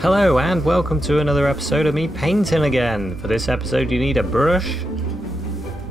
Hello and welcome to another episode of me painting again. For this episode you need a brush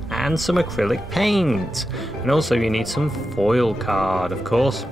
and some acrylic paint. And also you need some foil card, of course.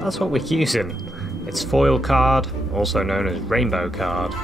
That's what we're using. It's foil card, also known as rainbow card.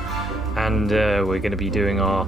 And uh, we're going to be doing our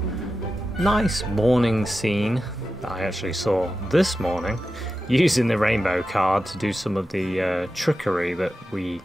nice morning scene that I actually saw this morning using the rainbow card to do some of the uh, trickery that we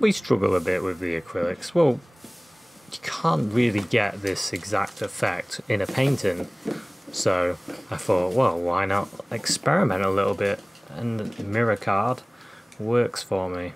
we struggle a bit with the acrylics. Well, you can't really get this exact effect in a painting. So I thought, well, why not experiment a little bit? And the mirror card works for me.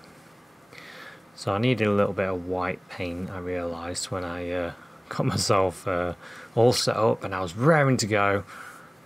So I needed a little bit of white paint, I realised, when I uh, got myself uh, all set up and I was raring to go.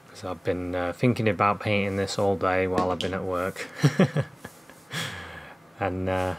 Because I've been uh, thinking about painting this all day while I've been at work. and uh,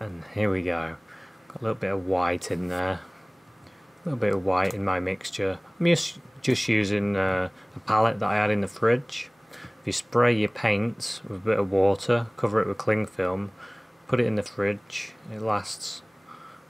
and here we go. Got a little bit of white in there. A little bit of white in my mixture. I'm just, just using uh, a palette that I had in the fridge. If you spray your paints with a bit of water, cover it with cling film, put it in the fridge, it lasts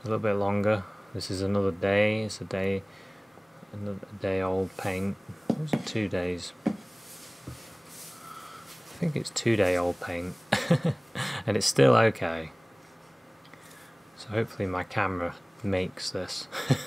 a little bit longer. This is another day, it's a day, another day old paint. Was two days? I think it's two day old paint. and it's still okay. So hopefully my camera makes this.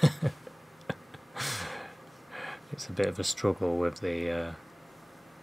it's a bit of a struggle with the uh,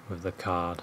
with the card.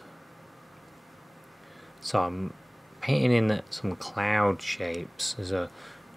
So I'm painting in some cloud shapes. As a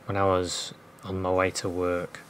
when I was on my way to work,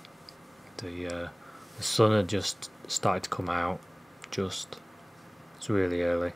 the uh, the sun had just started to come out. Just it's really early,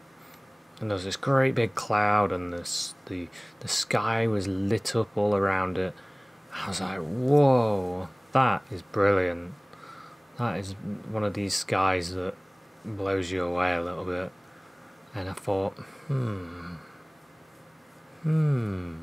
and there was this great big cloud, and this the the sky was lit up all around it. I was like, whoa, that is brilliant. That is one of these skies that blows you away a little bit. And I thought, hmm, hmm,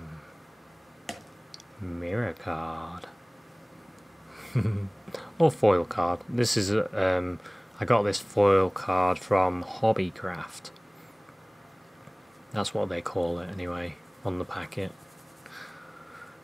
mirror card. or foil card. This is, um, I got this foil card from Hobbycraft. That's what they call it anyway, on the packet.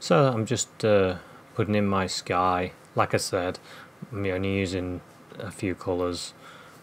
So I'm just uh, putting in my sky. Like I said, I'm only using a few colours.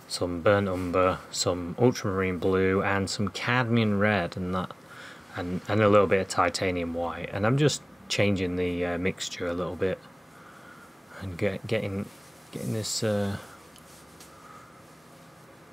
Some burnt umber, some ultramarine blue, and some cadmium red, and that, and and a little bit of titanium white. And I'm just changing the uh, mixture a little bit, and get, getting getting this uh,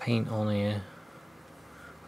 paint on here.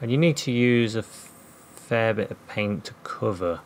And you need to use a fair bit of paint to cover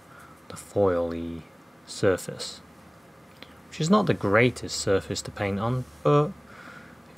the foily surface, which is not the greatest surface to paint on, but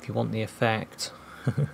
if you want the effect, you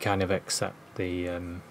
kind of accept the um,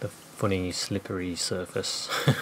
the funny slippery surface.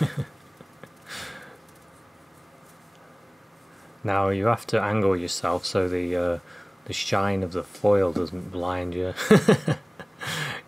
now you have to angle yourself so the uh, the shine of the foil doesn't blind you.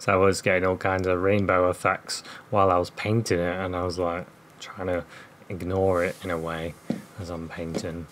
I was getting all kinds of rainbow effects while I was painting it, and I was like trying to ignore it in a way as I'm painting,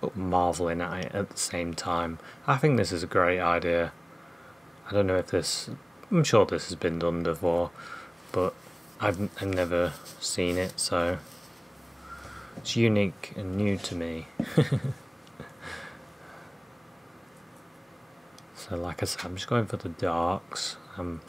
but marveling at it at the same time. I think this is a great idea. I don't know if this, I'm sure this has been done before, but I've, I've never seen it, so it's unique and new to me. So like I said, I'm just going for the darks. I'm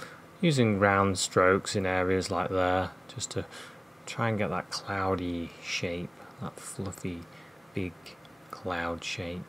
using round strokes in areas like there just to try and get that cloudy shape, that fluffy big cloud shape.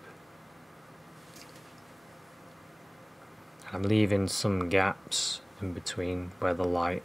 I'm leaving some gaps in between where the light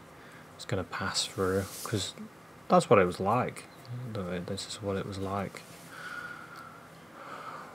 is going to pass through because that's what it was like. This is what it was like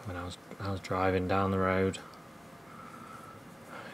when I was I was driving down the road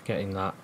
getting that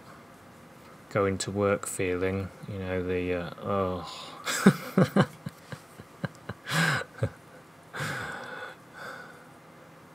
going to work feeling, you know, the uh, oh.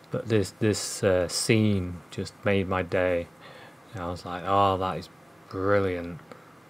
but this this uh, scene just made my day. I was like, oh, that is brilliant.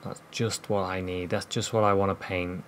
That's just what I need. That's just what I want to paint.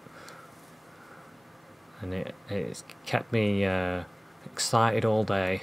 And it it's kept me uh, excited all day.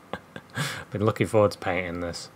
Been looking forward to painting this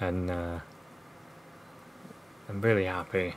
and uh, I'm really happy.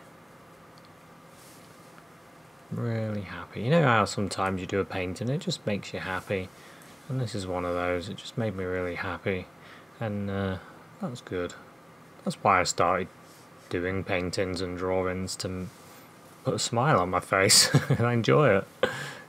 really happy. You know how sometimes you do a painting, it just makes you happy. And this is one of those, it just made me really happy. And uh, that's good. That's why I started doing paintings and drawings to put a smile on my face. And I enjoy it.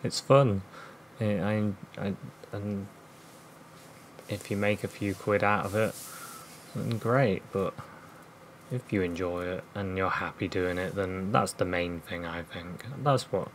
It's fun. I, I, and if you make a few quid out of it, then great. But if you enjoy it and you're happy doing it, then that's the main thing. I think that's what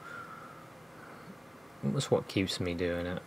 that's what keeps me doing it.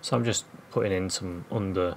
So I'm just putting in some under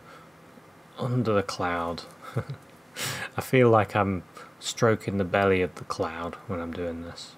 under the cloud. I feel like I'm stroking the belly of the cloud when I'm doing this.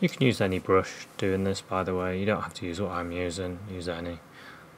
you can use any brush doing this by the way, you don't have to use what I'm using, use any.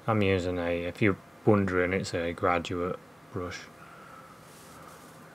I'm using a, if you're wondering, it's a graduate brush.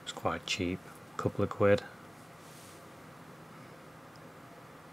It's quite cheap, couple of quid.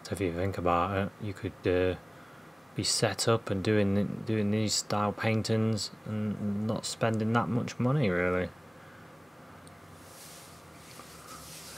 So if you think about it, you could uh, be set up and doing doing these style paintings and not spending that much money really.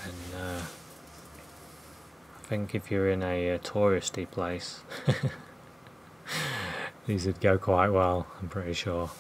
And uh, I think if you're in a, a touristy place, these would go quite well. I'm pretty sure.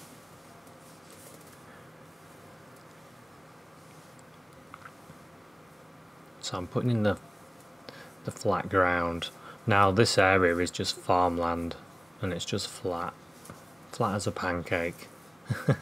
So I'm putting in the the flat ground now this area is just farmland and it's just flat. Flat as a pancake. so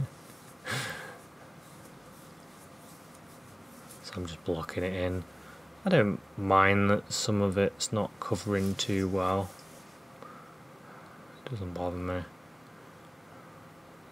I'm just blocking it in. I don't mind that some of it's not covering too well. It doesn't bother me. You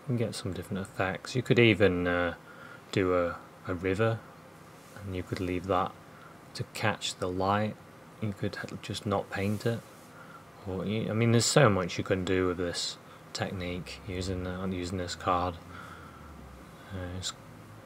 can get some different effects. You could even uh, do a, a river and you could leave that to catch the light you could just not paint it. Or you, I mean, there's so much you can do with this technique using uh, using this card. Uh, it's,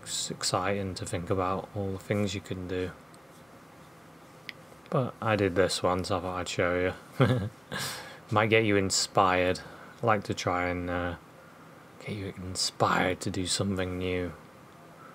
it's exciting to think about all the things you can do. But I did this once, I thought I'd show you. Might get you inspired. I like to try and uh, get you inspired to do something new.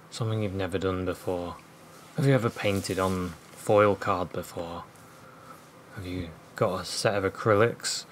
Something you've never done before. Have you ever painted on foil card before? Have you got a set of acrylics?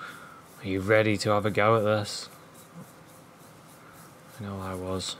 Are you ready to have a go at this? I know I was.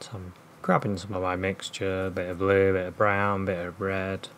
So I'm grabbing some of my mixture, a bit of blue, a bit of brown, a bit of red.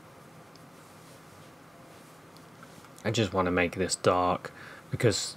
I just want to make this dark because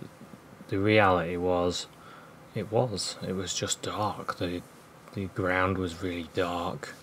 the reality was it was it was just dark the the ground was really dark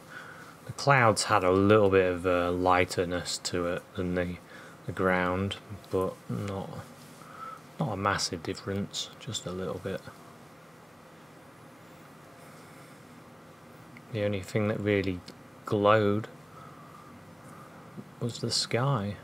the clouds had a little bit of a lighterness to it than the, the ground, but not not a massive difference, just a little bit. The only thing that really glowed was the sky.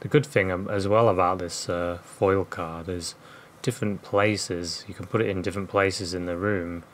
the good thing um, as well about this uh, foil card is different places. You can put it in different places in the room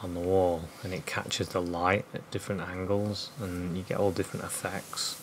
on the wall and it catches the light at different angles and you get all different effects.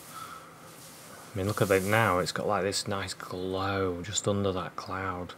I mean look at it now, it's got like this nice glow just under that cloud.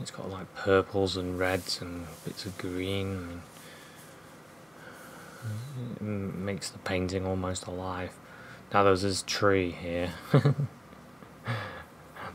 It's got like purples and reds and bits of green. It makes the painting almost alive. Now there's this tree here.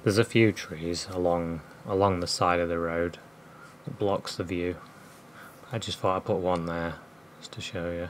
there's a few trees along along the side of the road that blocks the view. I just thought I'd put one there just to show you.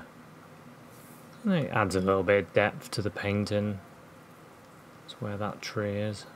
And it adds a little bit of depth to the painting. That's where that tree is.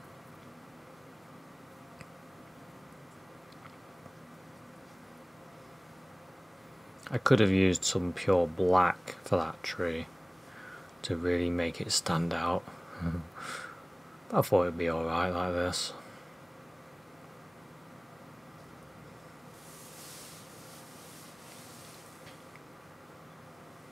I could have used some pure black for that tree to really make it stand out. I thought it'd be alright like this.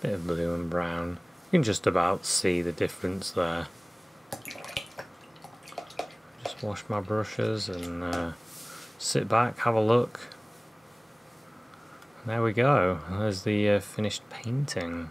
Bit of blue and brown. You can just about see the difference there. Wash my brushes and uh, sit back, have a look. There we go. There's the uh, finished painting.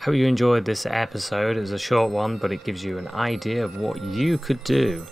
Hope you enjoyed this episode. It was a short one, but it gives you an idea of what you could do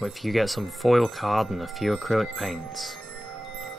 if you get some foil card and a few acrylic paints.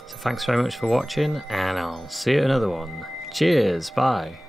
So thanks very much for watching, and I'll see you in another one. Cheers, bye.